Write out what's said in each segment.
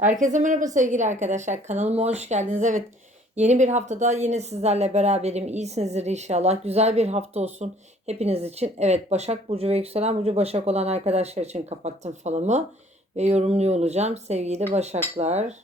Herkese merhaba sevgili arkadaşlar. Kanalıma hoş geldiniz. Evet, yeni bir haftada yine sizlerle beraberim. İyisinizdir inşallah. Güzel bir hafta olsun hepiniz için. Evet, Başak Burcu ve Yükselen Burcu Başak olan arkadaşlar için kapattım falımı. Ve yorumluyor olacağım sevgili Başaklar.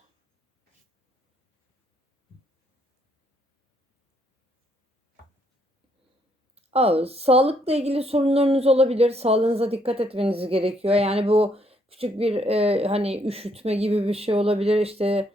Aa, sağlıkla ilgili sorunlarınız olabilir. Sağlığınıza dikkat etmeniz gerekiyor. Yani bu küçük bir e, hani üşütme gibi bir şey olabilir. İşte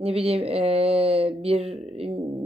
ne bileyim e, bir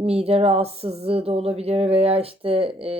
mide rahatsızlığı da olabilir veya işte e,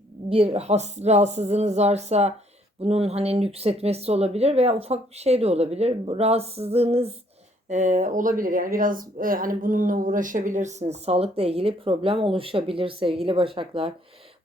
bir has rahatsızlığınız varsa bunun hani nüksetmesi olabilir veya ufak bir şey de olabilir. Rahatsızlığınız e, olabilir. Yani biraz e, hani bununla uğraşabilirsiniz. Sağlıkla ilgili problem oluşabilir sevgili Başaklar.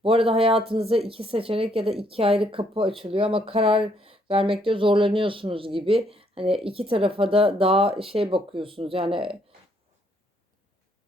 Bu arada hayatınıza iki seçenek ya da iki ayrı kapı açılıyor ama karar vermekte zorlanıyorsunuz gibi. Hani iki tarafa da daha şey bakıyorsunuz. Yani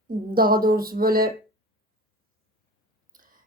daha doğrusu böyle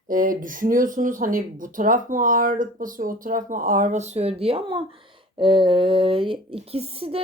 e, düşünüyorsunuz hani bu taraf mı ağırlık basıyor, o taraf mı ağır basıyor diye ama e, ikisi de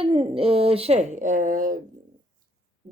e, şey e,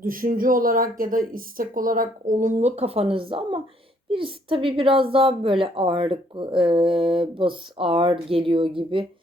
düşünce olarak ya da istek olarak olumlu kafanızda ama birisi tabii biraz daha böyle ağırlık e, bas ağır geliyor gibi.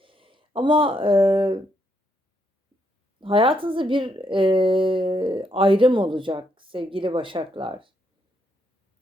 Ama e, hayatınızda bir e, ayrım olacak sevgili Başaklar.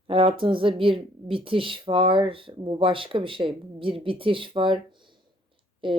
Hayatınızda bir bitiş var. Bu başka bir şey. Bir bitiş var. E,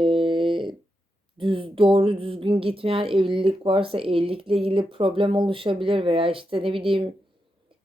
düz doğru düzgün gitmeyen evlilik varsa evlilikle ilgili problem oluşabilir veya işte ne bileyim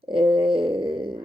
e,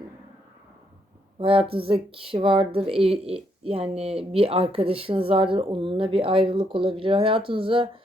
hayatınızda kişi vardır ev, yani bir arkadaşınız vardır onunla bir ayrılık olabilir hayatınızda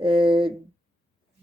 e,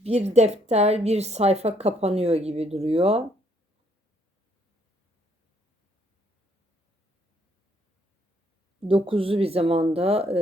bir defter bir sayfa kapanıyor gibi duruyor. Dokuzlu bir zamanda e,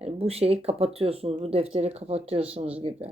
yani bu şeyi kapatıyorsunuz, bu defteri kapatıyorsunuz gibi.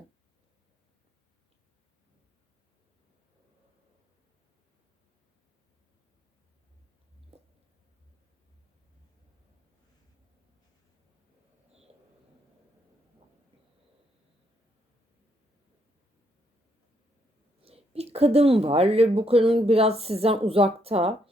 Bir kadın var bu kadın biraz sizden uzakta.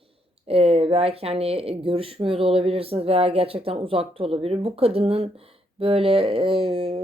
Ee, belki hani görüşmüyor da olabilirsiniz veya gerçekten uzakta olabilir. Bu kadının böyle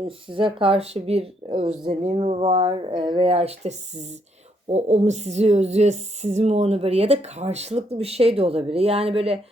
e, size karşı bir özlemi mi var E, veya işte siz o, o mu sizi özlüyor, siz mi onu böyle ya da karşılıklı bir şey de olabilir. Yani böyle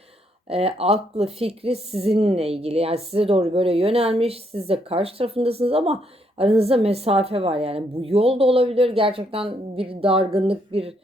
e, aklı fikri sizinle ilgili yani size doğru böyle yönelmiş siz de karşı tarafındasınız ama aranızda mesafe var yani bu yol da olabilir gerçekten bir dargınlık bir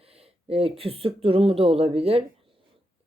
e, küslük durumu da olabilir.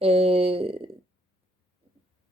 E,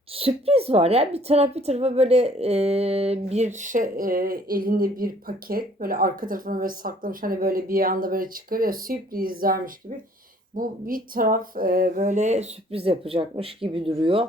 sürpriz var ya bir taraf bir tarafa böyle e, bir şey e, elinde bir paket böyle arka tarafına böyle saklamış hani böyle bir anda böyle çıkarıyor sürprizlermiş gibi. Bu bir taraf e, böyle sürpriz yapacakmış gibi duruyor.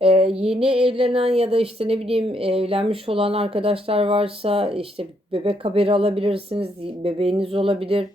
E, yeni evlenen ya da işte ne bileyim evlenmiş olan arkadaşlar varsa işte bebek haberi alabilirsiniz. Bebeğiniz olabilir.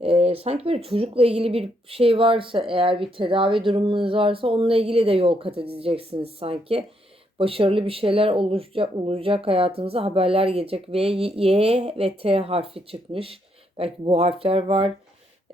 E, sanki böyle çocukla ilgili bir şey varsa eğer bir tedavi durumunuz varsa onunla ilgili de yol kat edeceksiniz sanki. Başarılı bir şeyler olacak, olacak hayatınıza haberler gelecek. V, Y ve T harfi çıkmış. Belki bu harfler var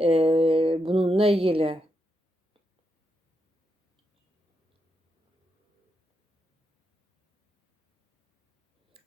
e, bununla ilgili.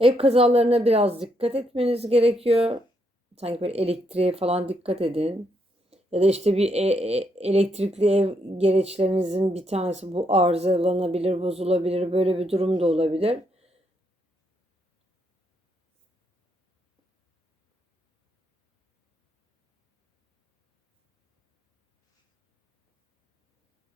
Ev kazalarına biraz dikkat etmeniz gerekiyor. Sanki böyle elektriğe falan dikkat edin. Ya da işte bir e, e, elektrikli ev gereçlerinizin bir tanesi bu arızalanabilir, bozulabilir. Böyle bir durum da olabilir.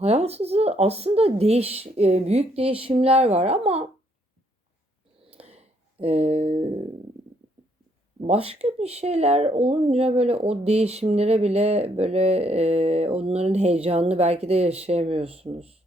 Hayatınızda aslında değiş e, büyük değişimler var ama e, başka bir şeyler olunca böyle o değişimlere bile böyle e, onların heyecanını belki de yaşayamıyorsunuz.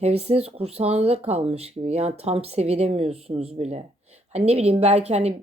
Hevesiniz kursağınıza kalmış gibi. Yani tam sevilemiyorsunuz bile. Hani ne bileyim belki hani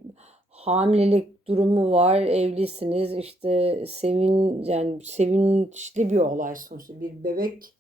hamilelik durumu var, evlisiniz, işte sevin yani sevinçli bir olay sonuçta bir bebek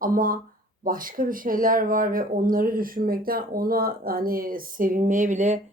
ama başka bir şeyler var ve onları düşünmekten ona hani sevinmeye bile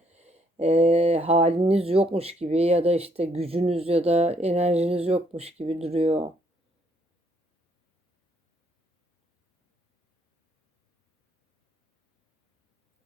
e, haliniz yokmuş gibi ya da işte gücünüz ya da enerjiniz yokmuş gibi duruyor.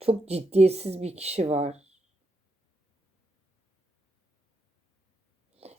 Çok ciddiyetsiz bir kişi var. E,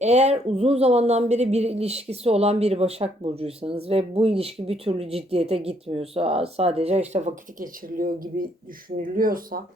eğer uzun zamandan beri bir ilişkisi olan bir Başak Burcuysanız ve bu ilişki bir türlü ciddiyete gitmiyorsa sadece işte vakit geçiriliyor gibi düşünülüyorsa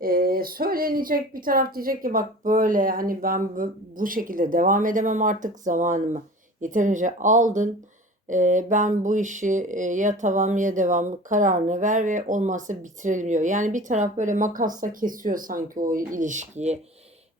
e, söylenecek bir taraf diyecek ki bak böyle hani ben bu, bu şekilde devam edemem artık zamanımı yeterince aldın e, ben bu işi e, ya tamam ya devam kararını ver ve olmazsa bitirelim Yani bir taraf böyle makasla kesiyor sanki o ilişkiyi.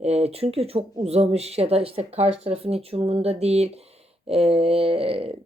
E, çünkü çok uzamış ya da işte karşı tarafın hiç umurunda değil. E,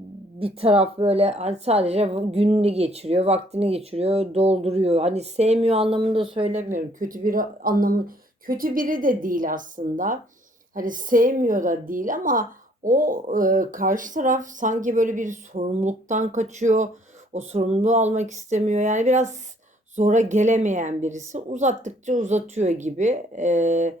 bir taraf böyle hani sadece gününü geçiriyor, vaktini geçiriyor, dolduruyor. Hani sevmiyor anlamında söylemiyorum. Kötü biri anlamı kötü biri de değil aslında. Hani sevmiyor da değil ama o e, karşı taraf sanki böyle bir sorumluluktan kaçıyor. O sorumluluğu almak istemiyor. Yani biraz zora gelemeyen birisi uzattıkça uzatıyor gibi. E,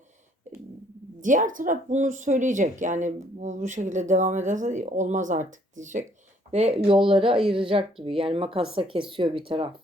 diğer taraf bunu söyleyecek. Yani bu, bu şekilde devam ederse olmaz artık diyecek. Ve yolları ayıracak gibi. Yani makasla kesiyor bir taraf.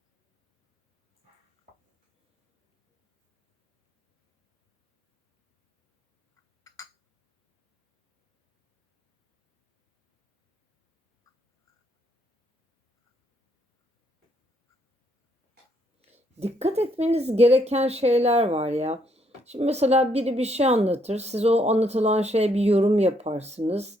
Dikkat etmeniz gereken şeyler var ya. Şimdi mesela biri bir şey anlatır. Siz o anlatılan şeye bir yorum yaparsınız.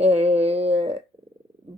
Ee,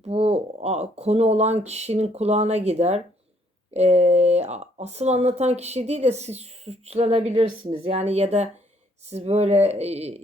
bu konu olan kişinin kulağına gider. Ee, asıl anlatan kişi değil de siz suçlanabilirsiniz. Yani ya da siz böyle e,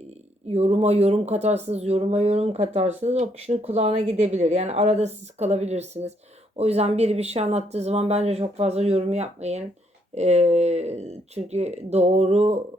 yoruma yorum katarsınız, yoruma yorum katarsınız o kişinin kulağına gidebilir. Yani arada siz kalabilirsiniz. O yüzden biri bir şey anlattığı zaman bence çok fazla yorum yapmayın. E, çünkü doğru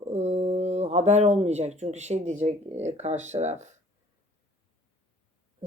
e, haber olmayacak. Çünkü şey diyecek e, karşı taraf.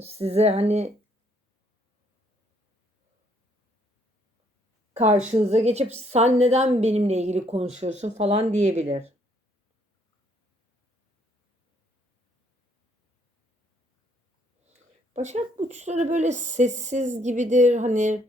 Size hani karşınıza geçip sen neden benimle ilgili konuşuyorsun falan diyebilir. Başak burçları böyle sessiz gibidir. Hani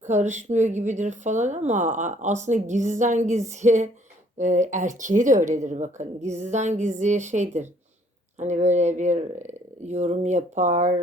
karışmıyor gibidir falan ama aslında gizliden gizliye e, erkeği de öyledir bakın. Gizliden gizliye şeydir. Hani böyle bir yorum yapar,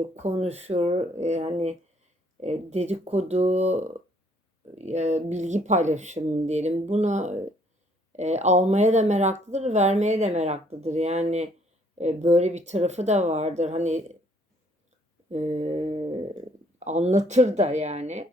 e, konuşur, e, hani e, dedikodu, e, bilgi paylaşımı diyelim. Buna e, almaya da meraklıdır, vermeye de meraklıdır. Yani e, böyle bir tarafı da vardır. Hani e, anlatır da yani.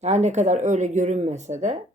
Her ne kadar öyle görünmese de.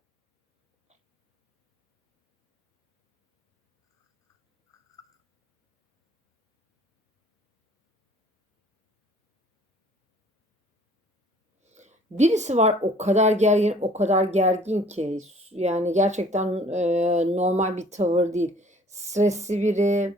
Birisi var o kadar gergin, o kadar gergin ki yani gerçekten e, normal bir tavır değil. Stresli biri,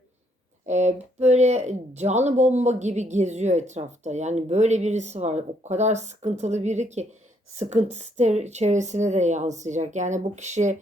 e, böyle canlı bomba gibi geziyor etrafta. Yani böyle birisi var. O kadar sıkıntılı biri ki sıkıntısı çevresine de yansıyacak. Yani bu kişi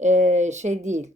e, şey değil.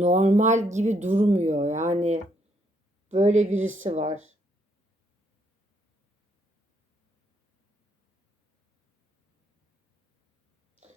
Normal gibi durmuyor. Yani böyle birisi var.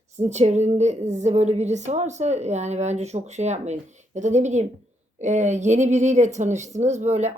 Sizin çevrenizde böyle birisi varsa yani bence çok şey yapmayın. Ya da ne bileyim e, yeni biriyle tanıştınız böyle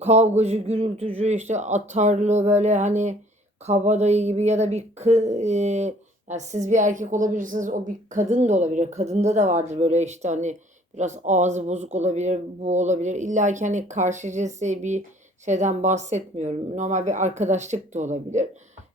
kavgacı, gürültücü, işte atarlı böyle hani kabadayı gibi ya da bir e, yani siz bir erkek olabilirsiniz o bir kadın da olabilir. Kadında da vardır böyle işte hani biraz ağzı bozuk olabilir, bu olabilir. İlla ki hani karşı cinsel bir şeyden bahsetmiyorum. Normal bir arkadaşlık da olabilir.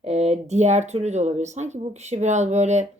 E, diğer türlü de olabilir. Sanki bu kişi biraz böyle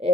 e,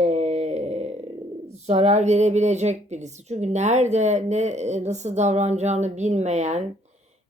zarar verebilecek birisi. Çünkü nerede ne e, nasıl davranacağını bilmeyen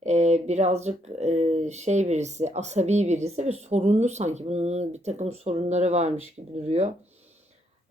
e, birazcık e, şey birisi, asabi birisi ve sorunlu sanki. Bunun bir takım sorunları varmış gibi duruyor.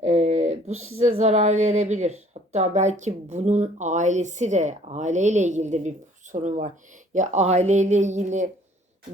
E, bu size zarar verebilir. Hatta belki bunun ailesi de, aileyle ilgili de bir sorun var. Ya aileyle ilgili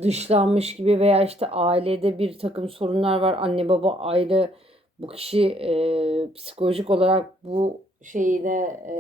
dışlanmış gibi veya işte ailede bir takım sorunlar var. Anne baba ayrı bu kişi e, psikolojik olarak bu şeyine e,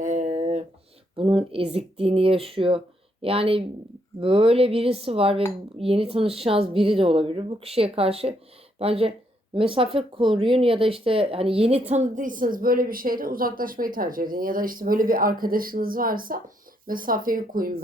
bunun ezikliğini yaşıyor. Yani böyle birisi var ve yeni tanışacağınız biri de olabilir. Bu kişiye karşı bence mesafe koruyun ya da işte hani yeni tanıdıysanız böyle bir şeyde uzaklaşmayı tercih edin. Ya da işte böyle bir arkadaşınız varsa mesafeyi koyun.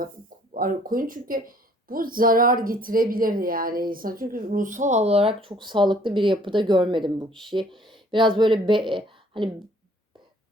Koyun çünkü bu zarar getirebilir yani insan. Çünkü ruhsal olarak çok sağlıklı bir yapıda görmedim bu kişiyi. Biraz böyle be, hani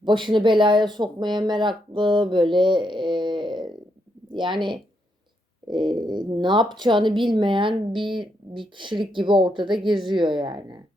başını belaya sokmaya meraklı böyle e, yani e, ne yapacağını bilmeyen bir bir kişilik gibi ortada geziyor yani.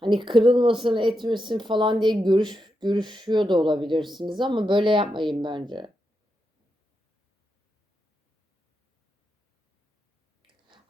Hani kırılmasın etmesin falan diye görüş görüşüyor da olabilirsiniz ama böyle yapmayın bence.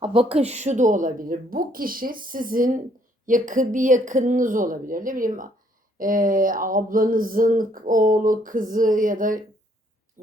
Bakın şu da olabilir. Bu kişi sizin yakın bir yakınınız olabilir. Ne bileyim e, ablanızın oğlu, kızı ya da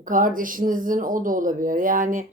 kardeşinizin o da olabilir. Yani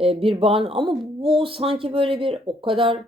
e, bir bağın ama bu sanki böyle bir o kadar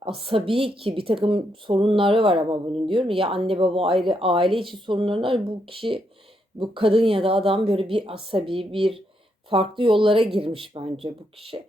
asabi ki bir takım sorunları var ama bunun diyorum ya anne baba aile aile içi sorunları var. Bu kişi bu kadın ya da adam böyle bir asabi bir farklı yollara girmiş bence bu kişi.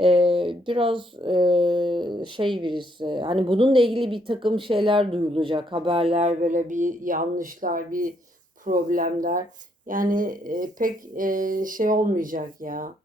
Ee, biraz e, şey birisi hani bununla ilgili bir takım şeyler duyulacak haberler böyle bir yanlışlar bir problemler. Yani e, pek e, şey olmayacak ya.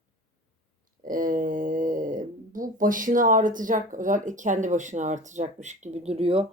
E, bu başını ağrıtacak özellikle kendi başını ağrıtacakmış gibi duruyor.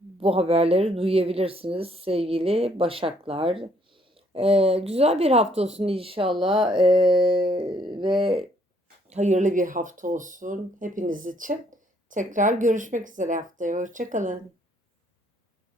Bu haberleri duyabilirsiniz sevgili Başaklar. Ee, güzel bir hafta olsun inşallah ee, ve hayırlı bir hafta olsun hepiniz için. Tekrar görüşmek üzere haftaya. Hoşçakalın.